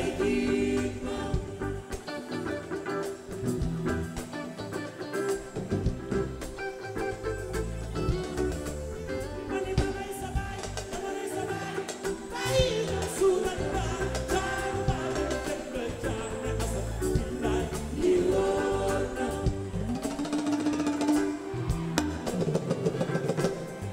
right here.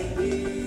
I hear.